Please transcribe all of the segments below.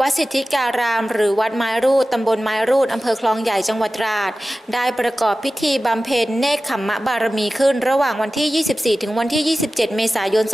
วัดสิทธิการาม หรือวัดไม้รูดตำบลไม้รูดอำเภอคลองใหญ่จังหวัดตราด ได้ประกอบพิธีบำเพ็ญเนคขมมะบารมีขึ้น ระหว่างวันที่ 24 ถึงวันที่ 27 เมษายน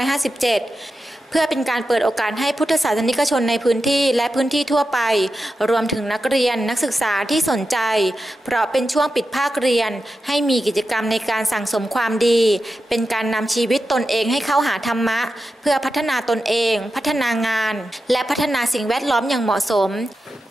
2557 เพื่อเป็นการเปิดโอกาสให้พุทธศาสนิกชนในพื้นที่และพื้นที่ทั่วไป รวมถึงนักเรียนนักศึกษาที่สนใจ เพราะเป็นช่วงปิดภาคเรียน ให้มีกิจกรรมในการสั่งสมความดี เป็นการนำชีวิตตนเองให้เข้าหาธรรมะ เพื่อพัฒนาตนเอง พัฒนางาน และพัฒนาสิ่งแวดล้อมอย่างเหมาะสม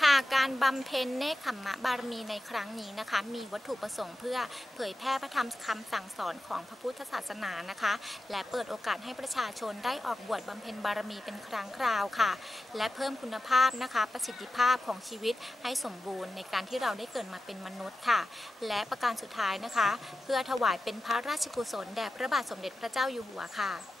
ค่ะการบำเพ็ญเนคขมมะบารมีในครั้งนี้นะคะ มีวัตถุประสงค์เพื่อเผยแพร่พระธรรมคำสั่งสอนของพระพุทธศาสนานะคะ และเปิดโอกาสให้ประชาชนได้ออกบวชบำเพ็ญบารมีเป็นครั้งคราวค่ะ และเพิ่มคุณภาพนะคะ ประสิทธิภาพของชีวิตให้สมบูรณ์ ในการที่เราได้เกิดมาเป็นมนุษย์ค่ะ และประการสุดท้ายนะคะ เพื่อถวายเป็นพระราชกุศลแด่พระบาทสมเด็จพระเจ้าอยู่หัวค่ะ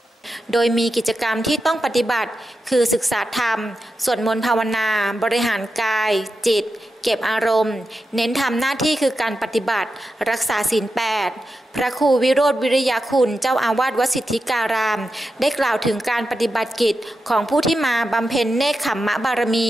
โดยมีกิจกรรมที่ต้องปฏิบัติ คือศึกษาธรรม สวดมนต์ภาวนา บริหารกาย จิต เก็บอารมณ์ เน้นทำหน้าที่คือการปฏิบัติ รักษาศีลแปดพระครูวิโรธวิริยาคุณเจ้าอาวาสวสิทธิการาม ได้กล่าวถึงการปฏิบัติกิจของผู้ที่มาบำเพ็ญเนคขมมะบารมี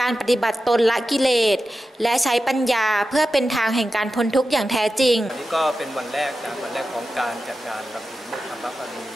การปฏิบัติตนละกิเลส และใช้ปัญญาเพื่อเป็นทางแห่งการพ้นทุกข์อย่างแท้จริงนนี้ก็เป็นวันแรกนะวันแรกของการจัดงานรำลึกเนธรรมบารมี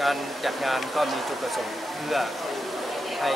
การจัดงานก็มีจุดประสงค์เพื่อให้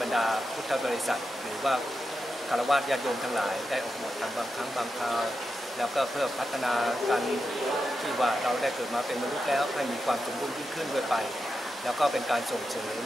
บรรดาพุทธบริษัท หรือว่า คารวะญาติโยมทั้งหลายได้ออกบวชทางบางครั้งบางคราว แล้วก็เพื่อพัฒนาการที่ว่าเราได้เกิดมาเป็นมนุษย์แล้วให้มีความสมบูรณ์ยิ่งขึ้นด้วยไป แล้วก็เป็นการส่งเสริม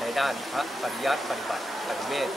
ในด้านพระปริยัติปฏิบัติปฏิเวท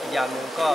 อีกอย่างหนึ่งก็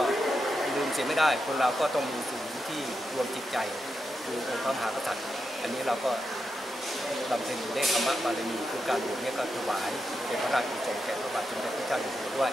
ลืมเสียไม่ได้ คนเราก็ต้องมีสิ่งที่รวมจิตใจคือองค์พระมหากษัตริย์อันนี้เราก็บำเพ็ญอยู่ในธรรมะบารมีคือการบวชเนี่ยก็ถวายเป็นพระราชกุศลแก่พระบาทสมเด็จพระเจ้าอยู่หัวด้วย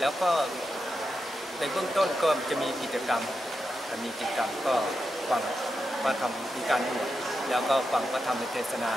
แล้วก็ ในเบื้องต้นก็จะมีกิจกรรมมีกิจกรรมก็ฟังพระธรรมมีการบวชแล้วก็ฟังพระธรรมเทศนา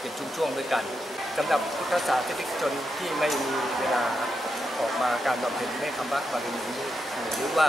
เป็นช่วงๆด้วยกันสำหรับพุทธศาสนิกชนที่ไม่มีเวลาออกมาการบำเพ็ญในธรรมะบารมีหรือว่า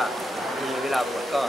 มีเวลาบวชก็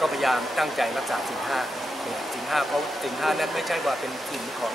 ก็พยายามตั้งใจรักษาสิ่งห้าเนี่ยสิ่งห้าเพราะสิ่งห้านั้นไม่ใช่ว่าเป็นสิ่งของ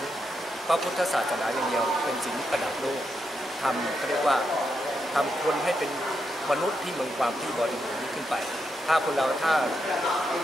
พระพุทธศาสนาอย่างเดียว เป็นสิ่งประดับโลกทำเขาเรียกว่าทำคนให้เป็น มนุษย์ที่มีความที่บริบูรณ์ขึ้นไป ถ้าคนเราถ้า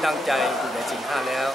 ตั้งใจอยู่ในสิ่งห้าแล้ว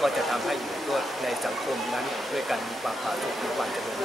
ก็จะทำให้อยู่ด้วยในสังคมนั้นด้วยกันมีความผาสุกมีความเจริญ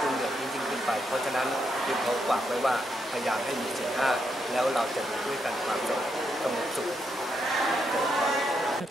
รุ่งเรืองยิ่งขึ้นไป เพราะฉะนั้นจึงเขาฝากไว้ว่าพยายามให้มีสิ่งห้าแล้วเราจะอยู่ด้วยกันความสงบสุข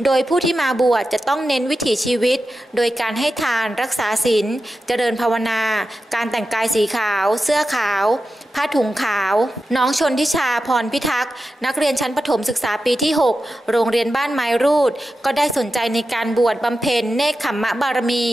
โดยผู้ที่มาบวชจะต้องเน้นวิถีชีวิต โดยการให้ทานรักษาศีล เจริญภาวนา การแต่งกายสีขาว เสื้อขาว ผ้าถุงขาว น้องชนทิชาพรพิทักษ์ นักเรียนชั้นประถมศึกษาปีที่ 6 โรงเรียนบ้านไม้รูด ก็ได้สนใจในการบวชบำเพ็ญเนคขมมะบารมี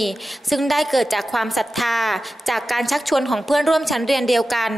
ซึ่งได้เกิดจากความศรัทธา จากการชักชวนของเพื่อนร่วมชั้นเรียนเดียวกัน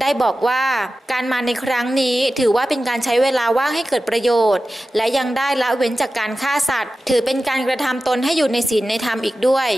ได้บอกว่าการมาในครั้งนี้ถือว่าเป็นการใช้เวลาว่างให้เกิดประโยชน์ และยังได้ละเว้นจากากการฆ่าสัตว์ ถือเป็นการกระทำตนให้อยู่ในศีลในธรรมอีกด้วย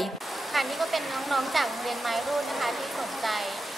ค่ะนี่ก็เป็นน้องๆจากโรงเรียนไม้รุ่นนะคะที่สนใจ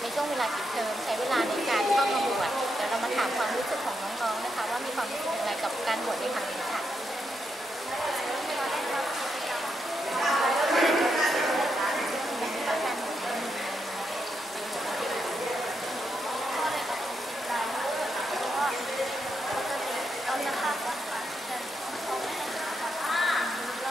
ในช่วงเวลาปิดเทอมใช้เวลาในการเข้ามาบวชเดี๋ยวเรามาถามความรู้สึกของน้องๆนะคะ ว่ามีความรู้สึกอะไรกับการบวชในครั้งนี้